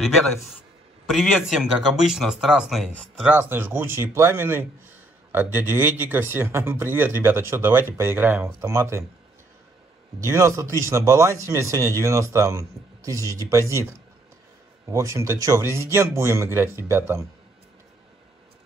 Ребята, привет всем, как обычно, страстный, страстный, жгучий и пламенный. От дяди Эдика всем. Привет, ребята, что, давайте поиграем в автоматы. 90 тысяч на балансе, у меня сегодня 90 тысяч депозит. В общем-то, что, в Резидент будем играть, ребята.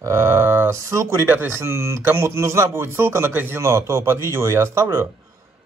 Э, ссылку, ребята, если кому-то нужна будет ссылка на казино, то под видео я оставлю.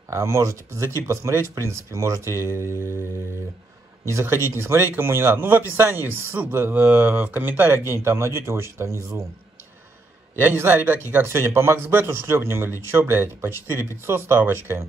А можете зайти посмотреть, в принципе, можете не заходить, не смотреть, кому не надо. Ну, в описании, ссылка э, в комментариях где-нибудь там найдете, в общем-то, внизу. Я не знаю, ребятки, как сегодня по максбету шлепнем или что, блядь, по 4500 ставочкой.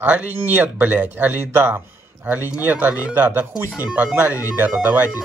Али нет, блядь, али да. Али нет, али да. Да хуй с ним, погнали, ребята, давайте.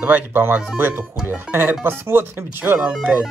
Давайте по максбету хули. Посмотрим, что нам, блядь.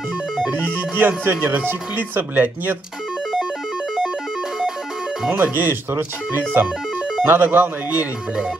Резидент сегодня расчехлится, блядь, нет? Ну, надеюсь, что расчехлится. Надо, главное, верить, блядь.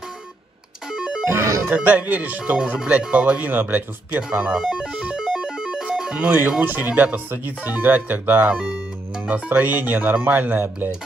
Когда веришь, это уже, блядь, половина, блядь, успеха, нахуй. Ну и лучше, ребята, садиться играть, когда настроение нормальное, блядь.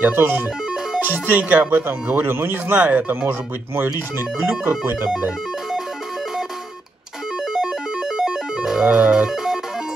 Я тоже частенько об этом говорю. Ну, не знаю, это может быть мой личный глюк какой-то, блядь. Э,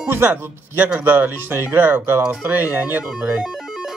хуй знает, я когда лично играю, когда настроения нету, блядь,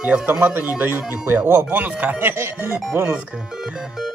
и автомата не дают нихуя. О, бонуска. бонуска.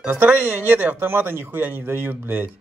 Настроения нет, и автомата нихуя не дают, блядь.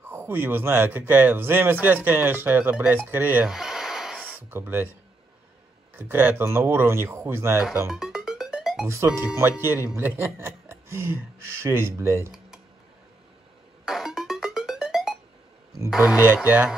Хуй его знает, какая взаимосвязь, конечно, это, блядь, скорее. Сука, блядь. Какая-то на уровне, хуй знает, там, высоких материй, блядь. 6, блядь. Блять, а.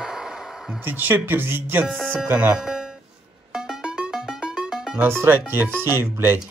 Ты чё, президент, сука, нахуй? Насрать тебе в сейф, блядь.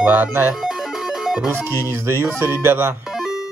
Ладно. Русские не сдаются, ребята.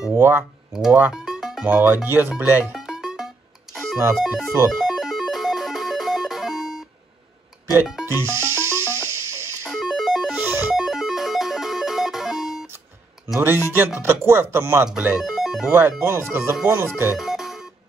О, о, молодец, блядь. 16 500. 5 тысяч. Ну, резидент такой автомат, блядь. Бывает бонуска за бонуской.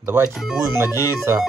Давайте будем надеяться.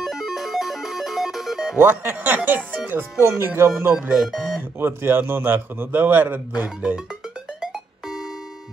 Сука, вспомни говно, блядь. Вот и оно нахуй. Ну давай, родной, блядь.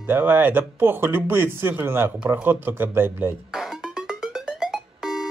Давай, да похуй, любые цифры нахуй. Проход только дай, блядь.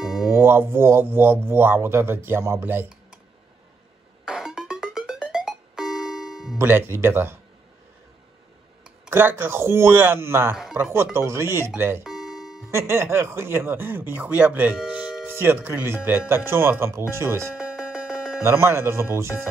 Во, во, во, во, вот эта тема, блядь. Блядь, ребята. Как охуенно. Проход-то уже есть, блядь. Охуенно. Нихуя, блядь. Все открылись, блядь. Так, что у нас там получилось? Нормально должно получиться.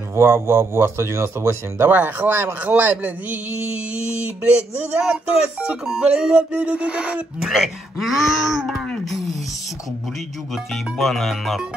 Во-во-во, 198. Давай, охлай, охлай, блядь. И, блядь, ну да, давай, сука, блядь, блядь, блядь, блядь. Сука, блядюга ты ебаная, нахуй.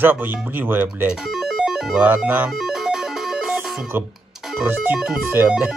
Жаба ебливая, блядь. Ладно. Сука, проституция, блядь.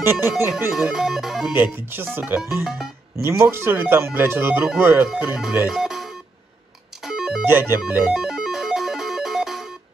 Блядь, ты че, сука? Не мог, что ли, там, блядь, что-то другое открыть, блядь? Дядя, блядь.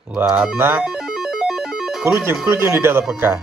Ладно. Крутим, крутим, ребята, пока.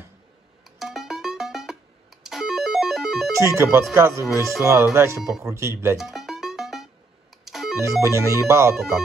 Чуйка подсказывает, что надо дальше покрутить, блядь. Лишь бы не наебало только.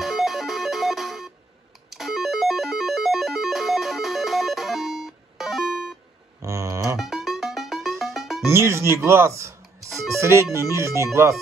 Нижний глаз, средний нижний глаз,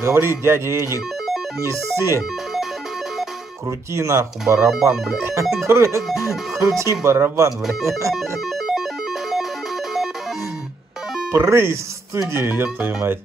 говорит дядя Эдик, не ссы. Крути нахуй барабан, бля. Крути барабан, бля. Прыгай в студию, ёб твою мать.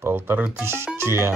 Полторы тысячи.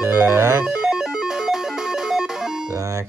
Так. Так.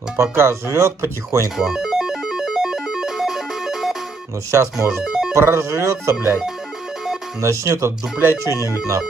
Ну, пока живет потихоньку. Ну, сейчас может проживется, блядь начнет отдуплять что-нибудь нахуй.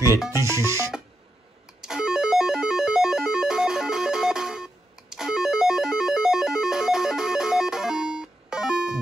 Пять тысяч.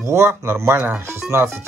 Во, нормально, 16.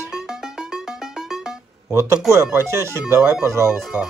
Вот такое почаще давай, пожалуйста.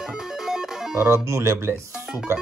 Роднуля, блядь, сука.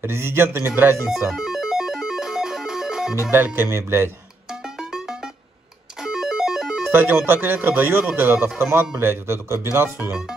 Резидентами дразнится. Медальками, блядь. Кстати, он так редко дает вот этот автомат, блядь, вот эту комбинацию.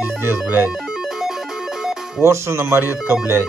Пиздец, блядь. Ошина Маретка, блядь.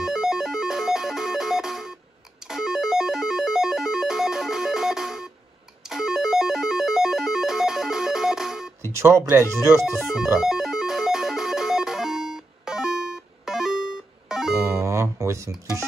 Ты чё, блядь, жрешь-то, сука? 8 тысяч.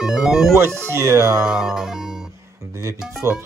8. 2500.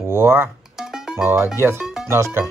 О, молодец, пятнашка.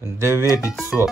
Две пятьсот.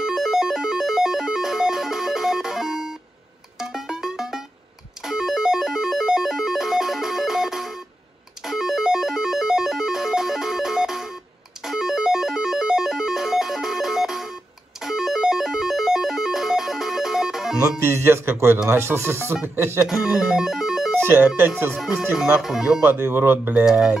Ну пиздец какой-то начался, сука. Сейчас, опять все спустим нахуй, ебаный в рот, блядь.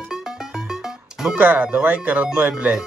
Ну-ка, давай-ка, родной, блядь.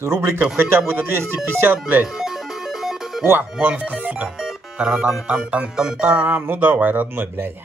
Рубликов хотя бы до 250, блядь. О, бонуска, сука. Тарадан там там там там Ну давай, родной, блядь.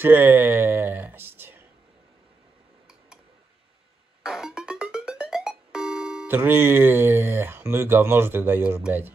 Шесть. Три. Ну и говно же ты даешь, блядь.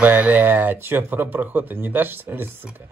Блядь, чё про проход не дашь, что ли, сука?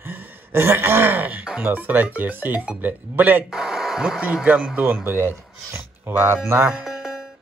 Насрать тебе в сейфы, блядь. Блядь, ну ты и гондон, блядь. Ладно.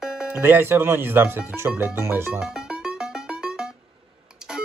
Да я все равно не сдамся. Ты чё, блядь, думаешь, нахуй?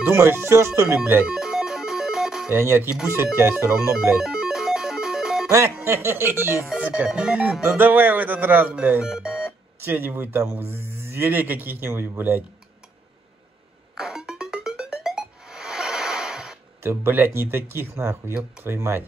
Думаешь, все, что ли, блядь? Я не отъебусь от тебя все равно, блядь. Ну давай в этот раз, блядь. Что-нибудь там, зверей каких-нибудь, блядь. Да, блядь, не таких нахуй, ёб твою мать.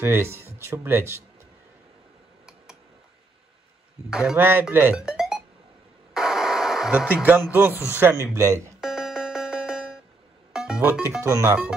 Шесть. Чё, блядь? Давай, блядь. Да ты гондон с ушами, блядь. Вот ты кто нахуй.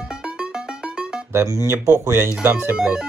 Да мне похуй, я не сдамся, блядь.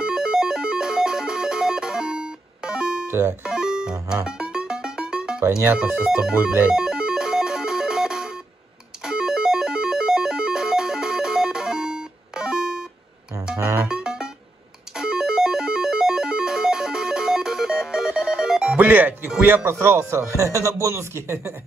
Так, ага. Понятно все с тобой, блядь. Ага. Блять, нихуя просрался на бонуске.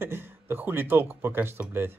Да хули толку пока что, блядь.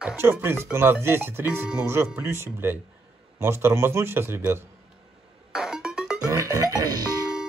А чё, в принципе, у нас 230, мы уже в плюсе, блядь. Может тормознуть сейчас, ребят?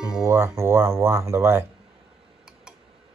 Во, во, во, давай.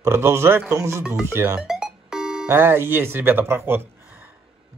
Продолжай в том же духе. А, есть, ребята, проход.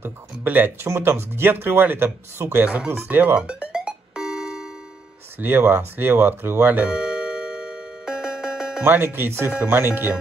Так, блядь, что мы там, где открывали-то, сука, я забыл, слева? Слева, слева открывали. Маленькие цифры, маленькие.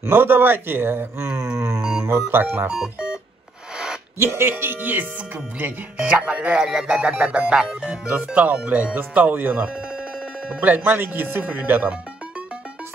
Ну, давайте, м -м, вот так, нахуй. Есть, сука, блядь. Достал, блядь, достал ее, нахуй. Ну, блядь, маленькие цифры, ребята.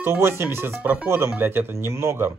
180 с проходом, блядь, это немного.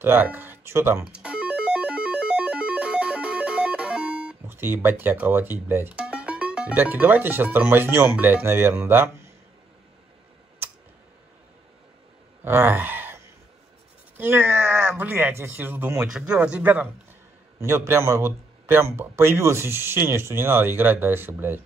Так, что там? Ух ты, ебать колотить, блядь. Ребятки, давайте сейчас тормознем, блядь, наверное, да? Ах. Блядь, я сижу, думаю, что делать, ребята? Мне вот прямо вот прям появилось ощущение, что не надо играть дальше, блядь.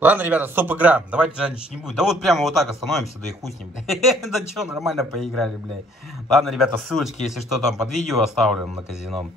Ладно, ребята, стоп игра. Давайте жадничать не будет. Да вот прямо вот так остановимся, да и хуй с ним. Да что, нормально поиграли, блядь. Ладно, ребята, ссылочки, если что, там под видео оставлю на казино.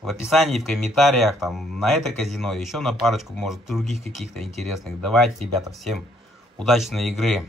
В описании, в комментариях, там, на это казино, еще на парочку, может, других каких-то интересных. Давайте, ребята, всем удачной игры.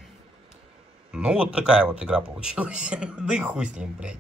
Ну, вот такая вот игра получилась. да и хуй с ним, блядь.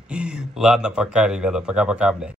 Ладно, пока, ребята, пока-пока, блядь.